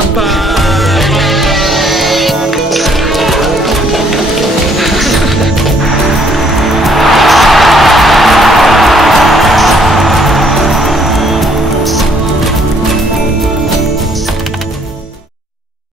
Rapaz!